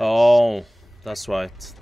Oh, that's right.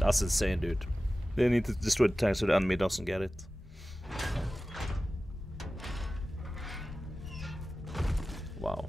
That's insane, dude. They need to destroy the tank so the enemy doesn't get it. Wow.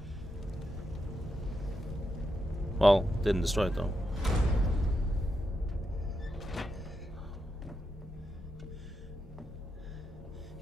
Well, didn't destroy it though.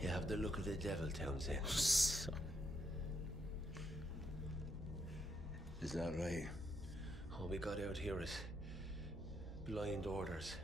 You have the look of the devil, Townsend. That right? All we got out here is blind orders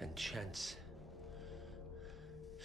and chance.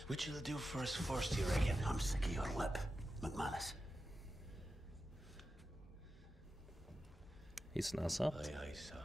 Which you'll do for us first, you reckon? I'm sick of your lip, McManus. He's an asshat. Aye, aye, sir.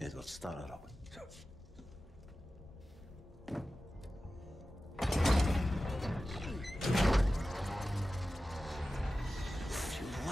Edward, start it up.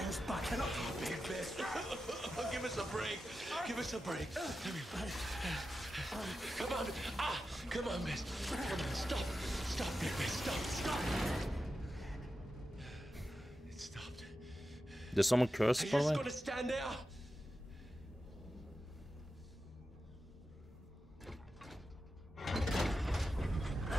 Lions backing up. Big best. Give us a break. Give us a break. Come on. Ah, come on, miss. Come on, stop. Stop, Big Miss. Stop, stop. It stopped. Did someone curse, by the way?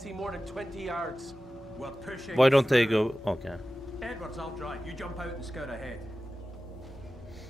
See more than 20 yards. We're pushing. Why don't they go? Okay. Edwards, I'll drive. You jump out and scout ahead.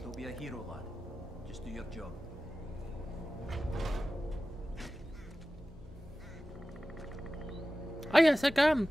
Don't be a hero, lad. Just do your job. Ah, yes, I can.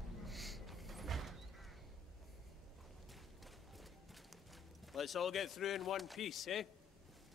Let's all get through in one piece, eh?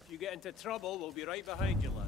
If you get into trouble, we'll be right behind you, lad.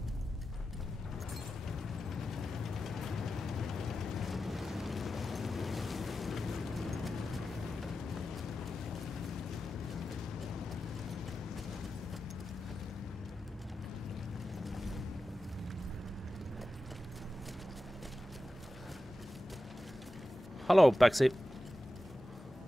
Hello, backseat.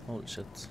Holy shit.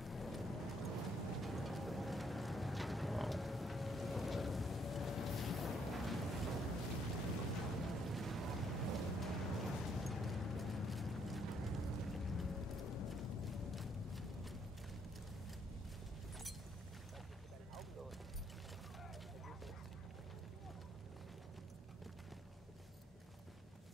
Wow.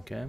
Okay.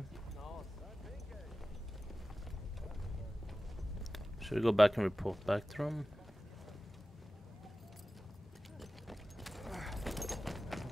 Should we go back and report back to them?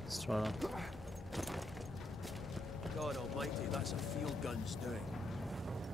Let's try that. God almighty, that's a field gun's doing.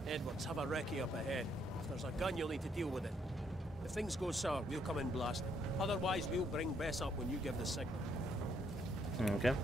Edwards, have a recce up ahead. If there's a gun, you'll need to deal with it. If things go sour, we'll come in blasting. Otherwise, we'll bring Bess up when you give the signal. Okay.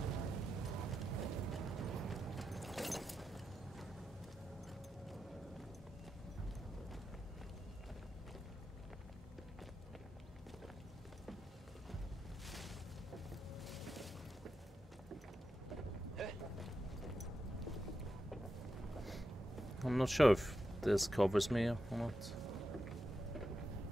I'm not sure if this covers me or not.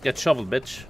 Get shoveled, bitch.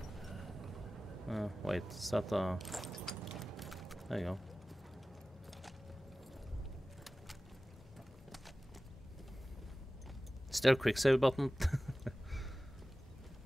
Uh, wait, is that uh There you go. Is there a quick save button?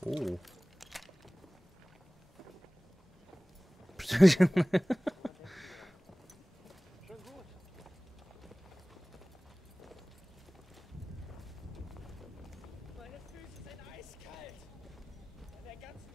Oh. Schön.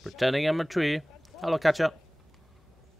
Pretending I'm a tree. Hallo, Katja.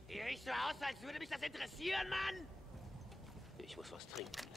Ihr riecht so aus, als würde mich das interessieren, Mann! Ich muss was trinken.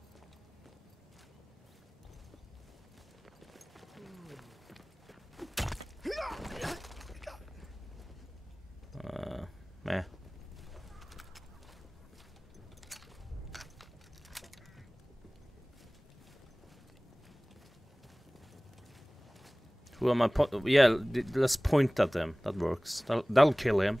I po Yeah, let's point at them. That works. That'll, that'll kill him.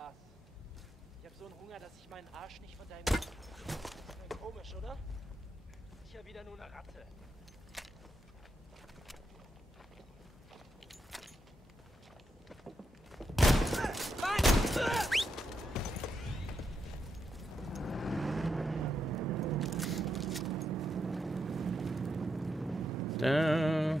Da.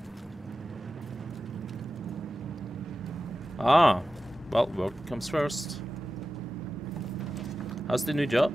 Ah, well, work comes first. How's the new job?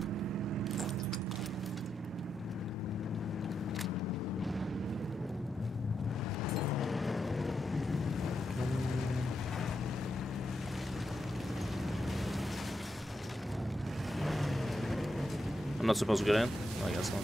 I'm not supposed to get in? I guess not.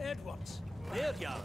Edwards, there you are.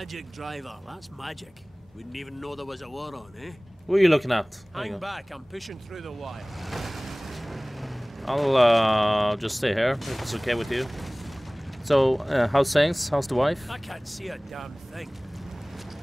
Magic driver, that's magic. Wouldn't even know there was a war on, eh? What are you looking at? You Hang back, I'm pushing through the wire. I'll uh, just stay here if it's okay with you. So, uh, how's things? How's the wife? I can't see a damn thing.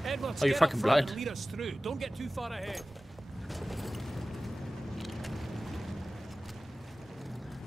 Edwards, Are you get fucking blind? lead us through. Don't get too far ahead.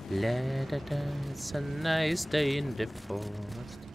Let da da, it's a nice day in the forest.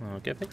Okay, pick.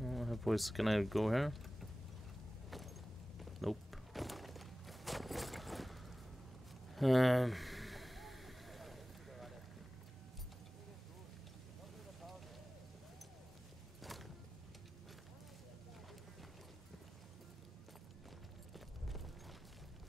Oh, how boys can I go here? Nope. Um.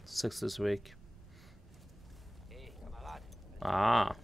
Six this week. Ah.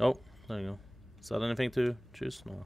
Oh, there you go. Is that anything to choose? No.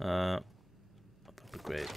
Uh, that'd be great.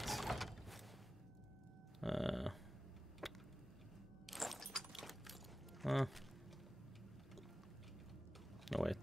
Uh. Uh. No wait.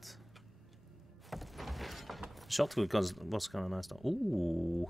Shotgun was kind of nice though. Ooh.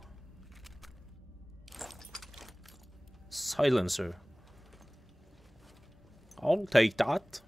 Silencer. I'll take that.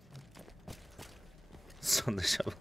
Sunday shovel.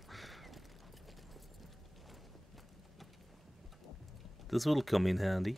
This will come in handy.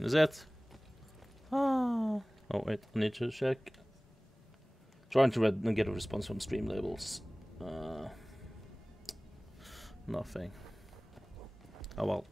Is it? Ah. Oh wait, I need to check. Trying to read get a response from Streamlabs. Uh, nothing. Oh well.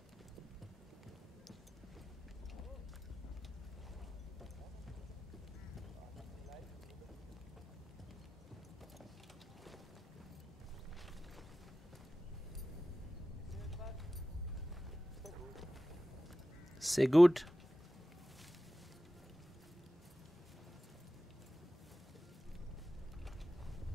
Say good.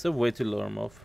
It's a way to lure him off.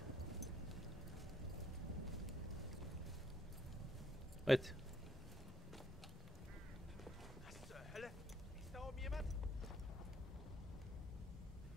Wait.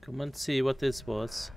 Come and see what this was.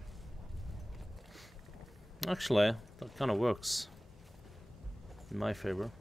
Actually, That kind of works. In my favor.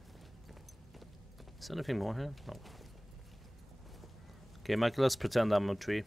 Is there anything more here? No. Okay, Michael, let's pretend I'm a tree.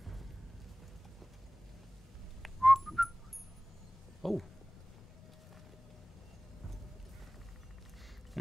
Oh.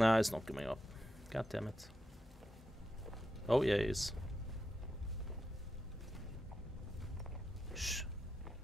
Nah, it's not coming up. God damn it. Oh, yeah, it is. Shh.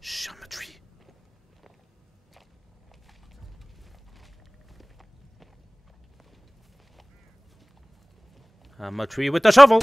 Shh, a tree. I'm a tree with a shovel.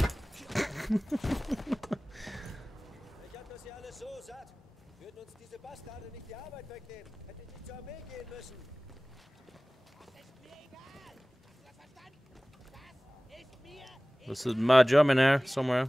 This is my German in there somewhere.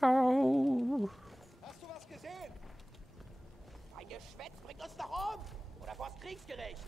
Hello. Hast du was gesehen? Ein Geschwätz bringt uns nach oben. Oder vors Kriegsgericht.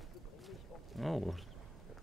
Oh,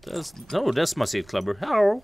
that's no, that's my seat clubber. Hello.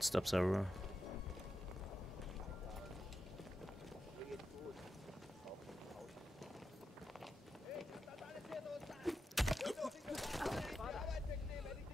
Footsteps everywhere.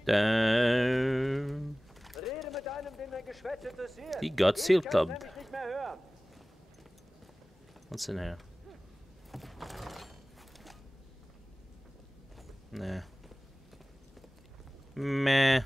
Damn. He got Ich seal clubbed. What's in here? Nah. Meh.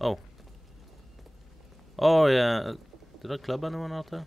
Oh. Oh yeah. Did I club anyone out there?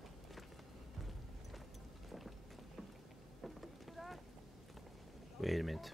Wait a minute.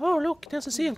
Oh, look, there's a seal.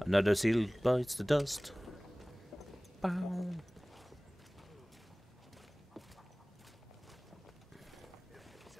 Another seal bites the dust. Bow.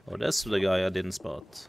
Oh, that's the guy I didn't spot.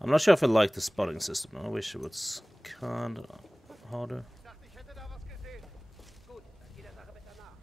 I'm not sure if I like the spotting system. I wish it was kind of harder. Ich hätte da was gesehen. Gut, dann geh der Sache besser nach.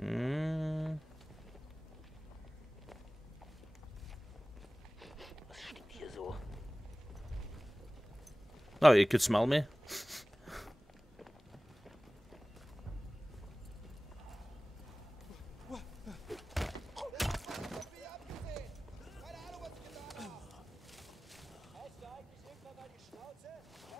Mm. Was stinkt hier so? Oh, you could smell me.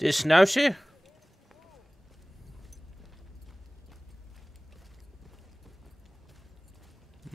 Die Schnauze?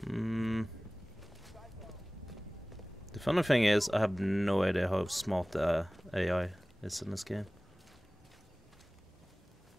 Mm. The funny thing is, I have no idea how smart the AI is in this game.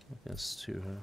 I guess to her.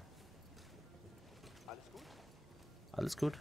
Alles gut?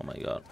Oh my god.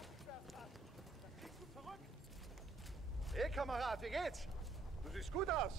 Hey, Kamerad, wie geht's? Du siehst gut aus.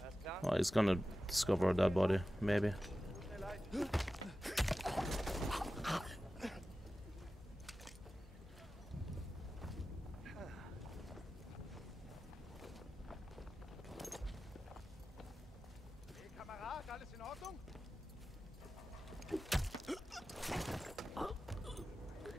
Alles klar? Oh, he's gonna discover a dead body, maybe.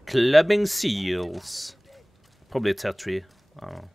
Clubbing seals. Probably a Tetri. I don't know.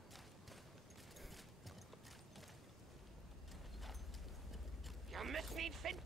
Wir müssen ihn finden.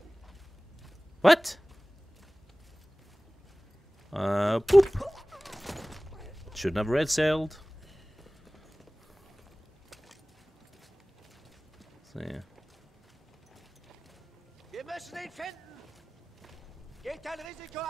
What? Uh, boop. Shouldn't have red sailed. Ihn finden.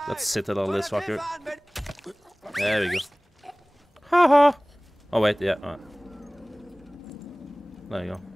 Let's citadel this fucker. There we go. Haha. -Ha. Oh wait, yeah. There you go.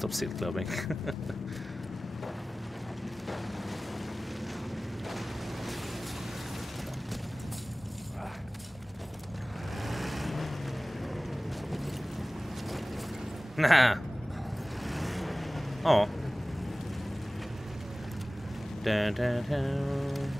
Stop seal clubbing. nah. Oh. Dun, dun, dun.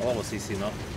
Oh, was easy enough.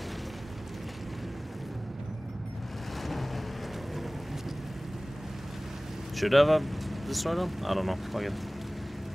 Should I have uh, destroyed them? I don't know. Fuck it.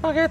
Fuck it!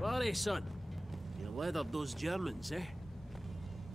Barry, son. You leathered those Germans, eh?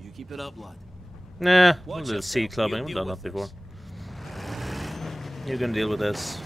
You keep it up, lad. Nah, a Watch little sea yourself, clubbing. We've deal done that before. this. You're gonna deal with this.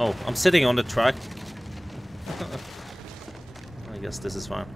Oh, I'm sitting on the track. I guess this is fine.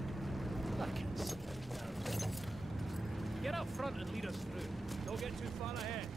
Get up front and lead us through. Don't get too far ahead.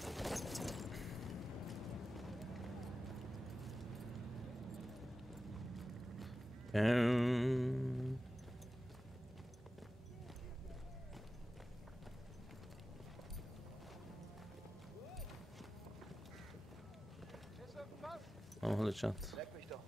Shit. Leck mich doch.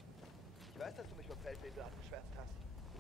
Ich weiß, dass du mich beim Feldwebel abgeschwärzt hast.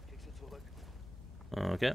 Kriegst du zurück. Okay.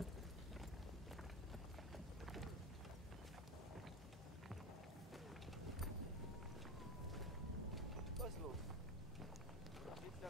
Was los?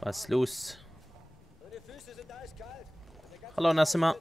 Was los? Deine Füße sind eiskalt. Hallo, Nassima.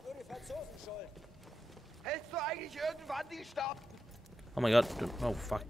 Hältst du eigentlich irgendwann die Stadt? Oh my god. Oh, fuck.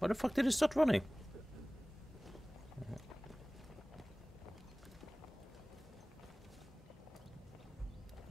Why the fuck did he start running?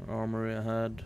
Armory ahead.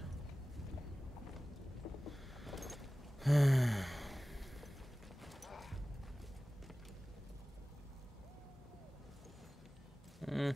Hmm.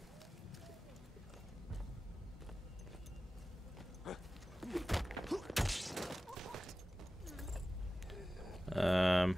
Um.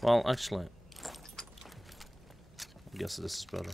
Well, actually, I guess this is better.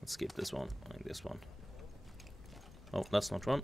Let's skip this one and this one. Oh, that's not one.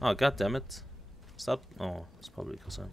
Oh, ah, god damn it! Stop. Oh, it's probably because I'm.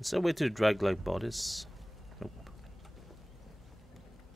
Is there a way to drag like bodies? Nope.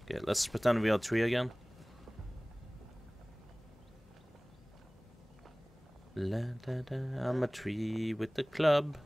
Okay, let's pretend we are three again. La da da, I'm a tree with the club.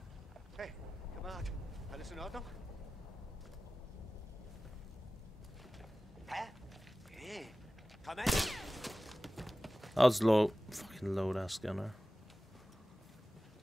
Hey, Kamerad. Alles in Ordnung? Hä? Hey, komm her. That low, fucking low ass gunner.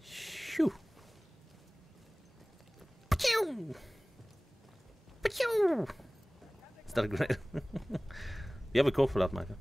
Phew. Pew! Pew! Is that a grenade? you have a code for that, Micah.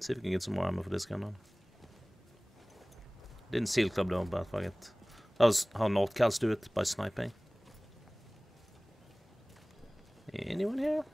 See if we can get some more ammo for this gun on. Didn't seal club though, but fuck it. That was how Nordcals do it, by sniping. Anyone here?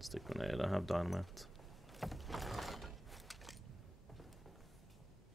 Stick grenade, I have dynamite.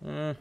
Uh.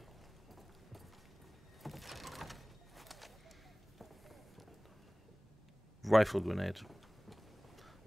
Rifle grenade.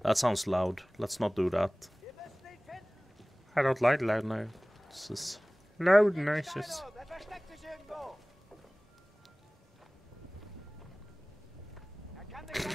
That sounds loud. Let's not do that. Wir müssen ihn finden. I don't like loud now. This is loud noises.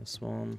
This one.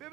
Wir.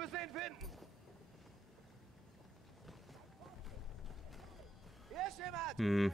Hmm.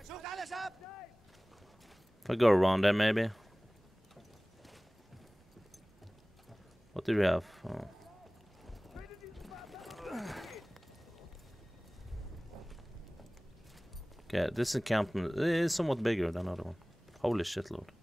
If I go around there, maybe. What do we have? Oh. Okay, this encampment is somewhat bigger than other one. Holy shit, lord. Dreht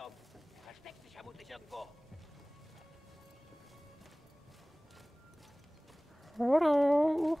jeden Stein! Er versteckt sich vermutlich irgendwo. Hello.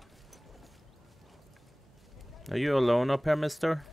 Are you alone up here, mister?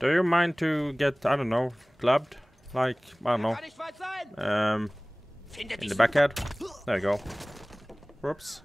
Do you mind to get, I don't know, clubbed? Like, I don't know, Kann nicht weit sein. um, in the back head? There you go. Whoops.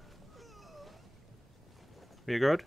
You good?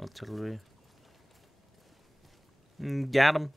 Artillery. Mm, got him.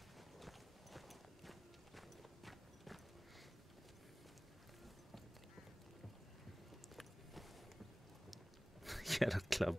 Get a club.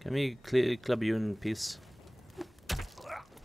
Can we club you in peace?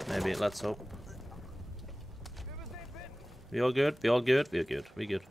Maybe, let's hope. Wir müssen ihn finden. We all good? We all good? We're good. We good.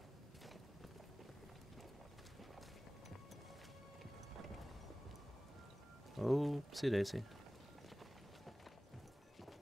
Oopsie daisy.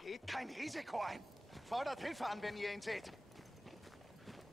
Geht kein Risiko ein. Fordert Hilfe an, wenn ihr ihn seht.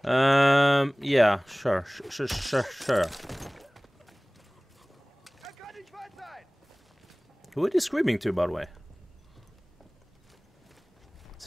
Um, yeah, sure, sure, sure. Kann nicht weit sein. Who are they screaming to, by the way?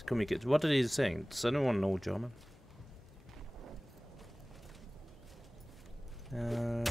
Communicate. What are they saying? Does anyone know German? Um,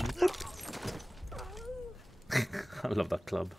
I love that club.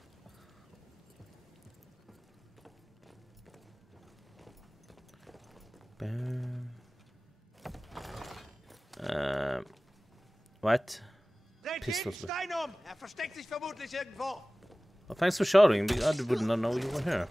Bam. Um, what? Pistols. Er versteckt sich vermutlich irgendwo. Well, thanks for shouting. I would not know you were here.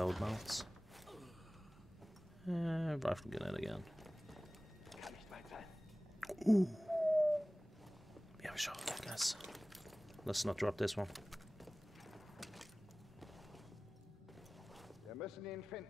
Fucking loudmouths. Uh, rifle grenade again. Kann nicht. We have a shot, guys. Let's not drop this one. Wir müssen ihn finden.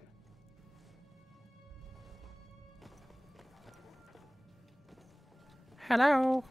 Hello.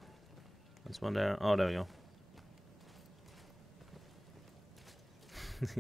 There's one there. Oh, there we go.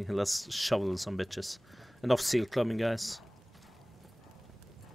Let's shovel some bitches. Enough seal climbing, guys.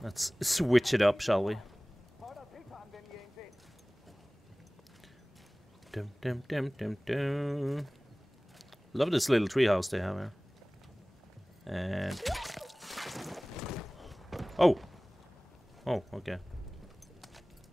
Let's switch it up, shall we? Dum dum dum dum dum. Love this little treehouse they have here. And oh, oh, okay.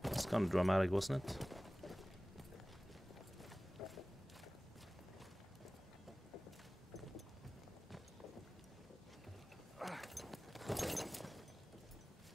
It's kind of dramatic, wasn't it?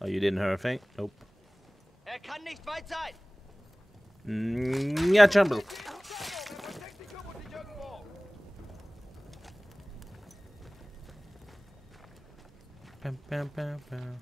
Oh, you didn't hear a thing? Nope. Er kann nicht weit sein. Mm, yeah, jumble. Versteckt sich vermutlich irgendwo. Bam, bam, bam, bam.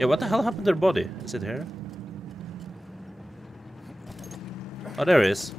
Yeah, what the hell happened to their body? Is it here? Oh, there it is.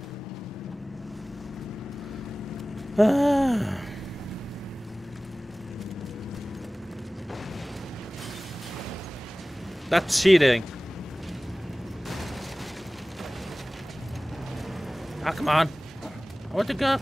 Ah. That's cheating. Ah, come on. I want to go.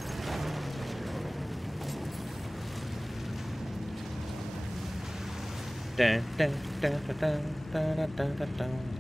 Dun, dun, dun, dun, dun, dun, dun, dun, dun.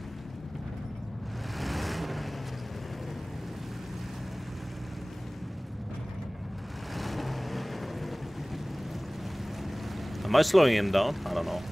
Am I slowing him down? I don't know.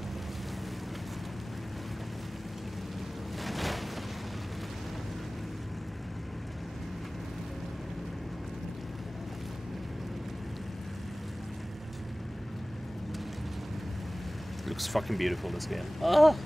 Looks fucking beautiful this game. Oh.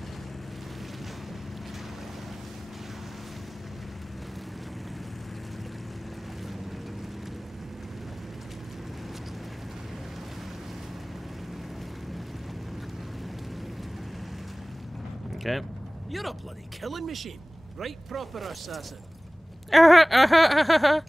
Okay. You're a bloody killing machine. Right proper assassin. yeah.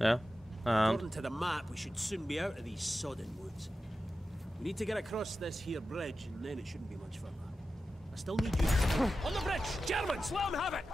Um, According to the map, we should soon be out of these sodden woods. We need to get across this here bridge, and then it shouldn't be much further. I still need you. on the bridge! Germans, let them have it!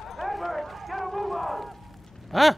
ah!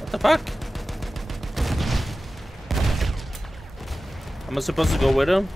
What the fuck? Am I supposed to go with him?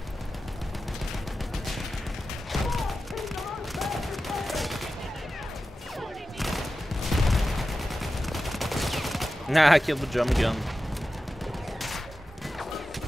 Nah, I killed the drum gun.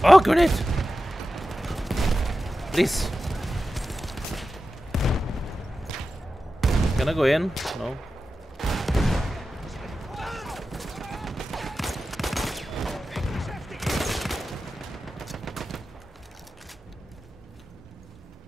Oh, grenade! Please. Can I go in? No.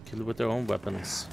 Kill with their own weapons.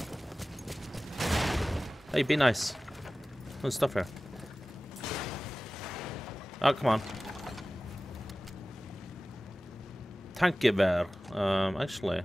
Hey, be nice. No stuff here. Oh, come on. Tankgewehr. Um, actually.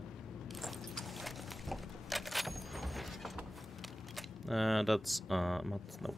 Uh, that's, uh, not, no.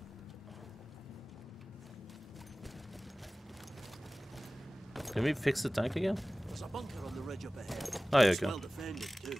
Can we fix the tank again? There's a bunker on the ridge up ahead. Oh, yeah, okay. well defended, too.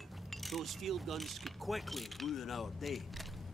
Those field guns could quickly ruin our day.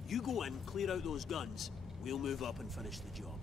You go in, clear out those guns. We'll move up and finish the job.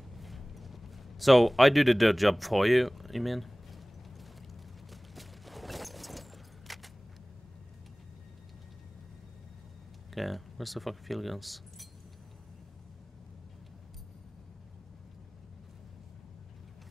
So, I do the job for you, you mean? Okay, where's the fucking field guns?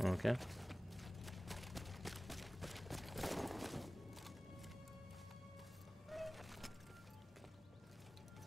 Okay.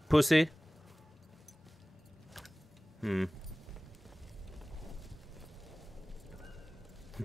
Pussy. Hmm.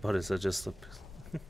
But that just a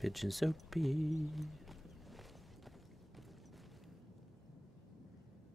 pigeon soapy?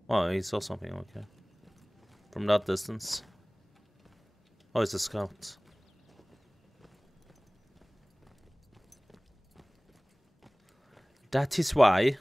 Oh, he saw something. Okay. From that distance. Oh, it's a scout. That is why.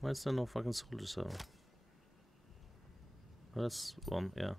Why is there no fucking soldiers out? That's one, yeah.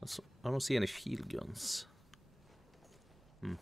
That's, I don't see any field guns. Hmm.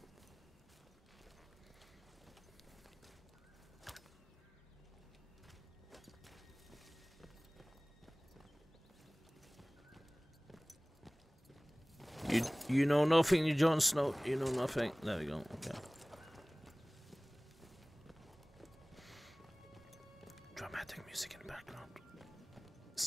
You you know nothing, you Jon Snow. You know nothing. There we go. Okay.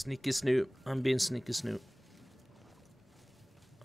Sneaky Snoop. I'm being Sneaky Snoop.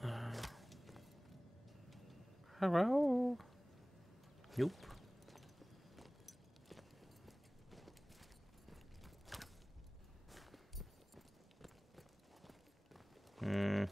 Uh, hello. Nope. Hmm.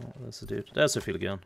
Oh, that's a dude. That's a field gun.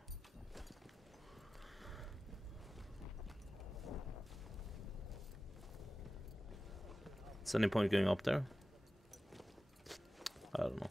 Is any point going up there? I don't know.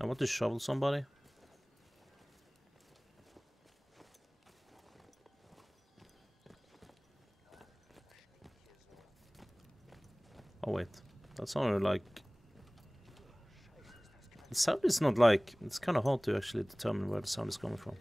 I want to shovel somebody. Oh wait, that sounded like... The sound is not like... It's kind of hard to actually determine where the sound is coming from.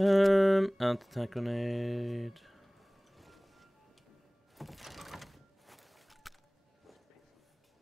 Um, anti-tank grenade.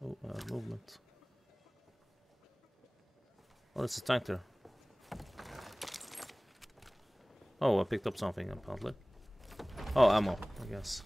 Oh, uh, movement. Oh, there's a tank there. Oh, I picked up something apparently. Oh, ammo, I guess.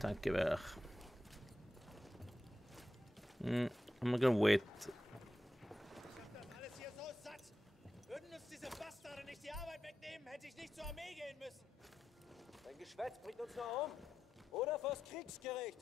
Tankgewehr. Mm, I'm gonna wait. Geschwätz bringt uns nur um. Oder vors Kriegsgericht.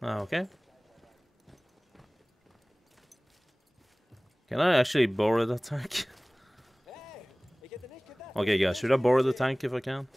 Ah, okay. Can I actually borrow the tank? Hey, ich hätte nicht gedacht. Okay, guys, should I borrow the tank if I can?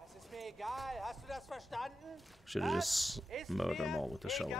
Das ist mir egal. Hast du das verstanden? Should I just murder them all with the shovel?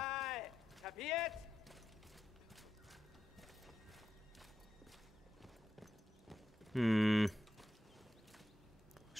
Hmm.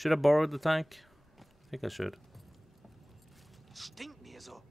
Should I borrow the tank? I think I should. Stinkt mir so.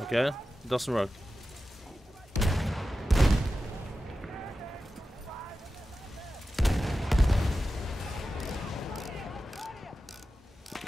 Okay, doesn't work.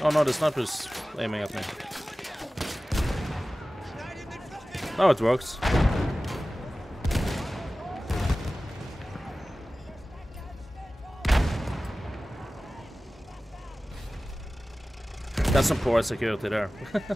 Oh no, the sniper's aiming at me. Now it works. That's some poor security there.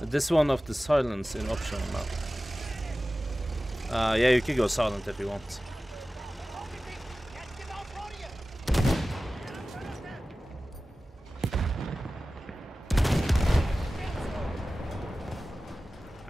this one of the silence in optional map. Uh, yeah, you can go silent if you want.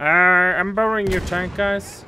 Uh, I'm borrowing your tank, guys.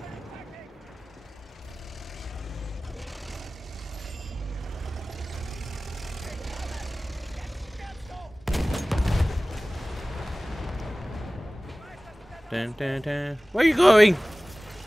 Dun, dun, dun. Where are you going?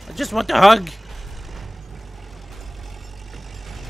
I just want a hug.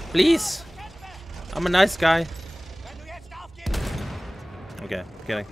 Please. I'm a nice guy. Okay, kidding.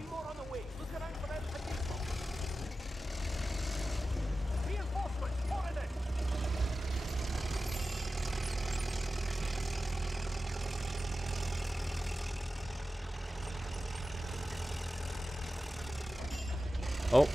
Oh.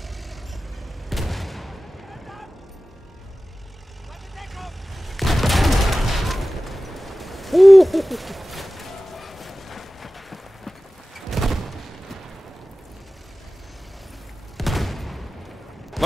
Ooh.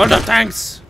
Lord of tanks!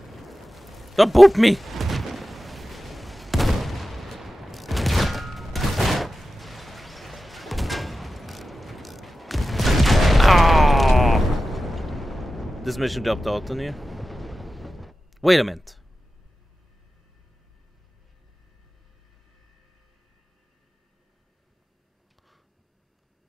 Don't poop me! Ah! This mission dropped out on you. Wait a minute.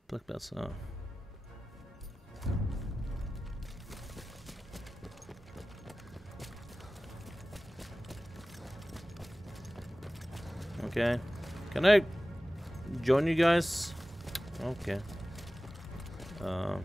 Black belts, oh. Okay. Can I join you guys? Okay. Uh,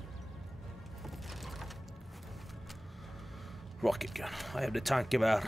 rocket gun. I have the tank about.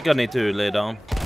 I think I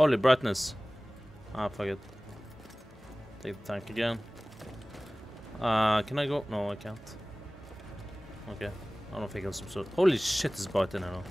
Holy brightness. Ah, fuck it. Take the tank again. Uh, can I go? No, I can't. Okay. I don't think I'm some sort. Holy shit, it's bright in here now.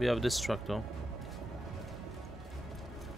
We have this truck though.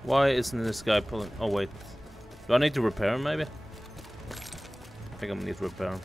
Why isn't this guy pulling? Oh wait, do I need to repair him maybe? I think I'm gonna need to repair him.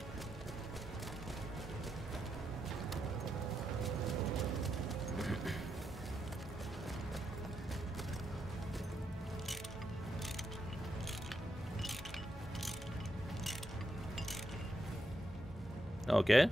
Okay.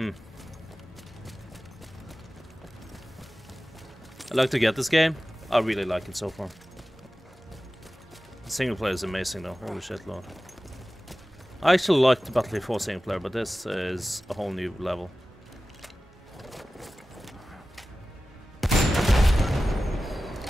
Hmm. I like to get this game. I really like it so far. The single player is amazing though. Holy shit, lord. I actually liked the Battlefield 4 single player, but this is a whole new level.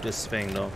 This thing though.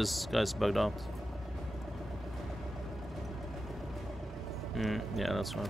This guy's bugged out. Hmm, yeah, that's right.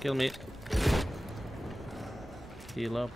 Kill me. Heal up.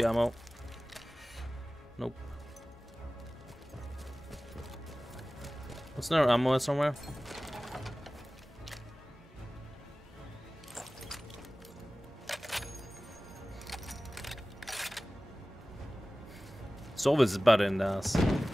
Be ammo. Nope. What's there ammo somewhere? It's always better in the.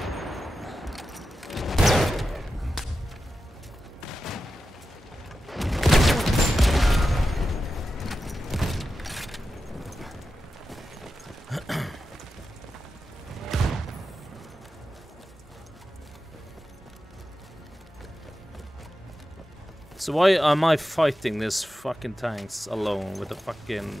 So why am I fighting this fucking tanks alone with the fucking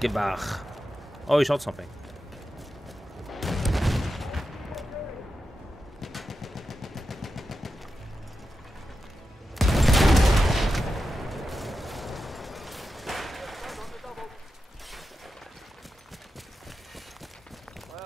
Gevach? Oh, he shot something.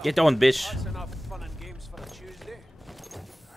Get on, bitch. That's enough fun and games for a Tuesday.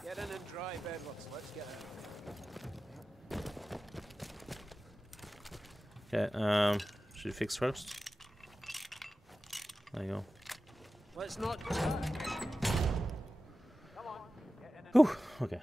Get in and drive, Edwards. Let's get out. Okay, um, should we fix first? There you go. Let's not. Whew, okay.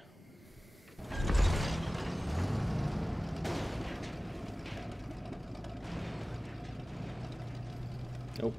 Nope.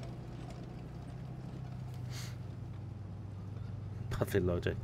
Battlefield logic.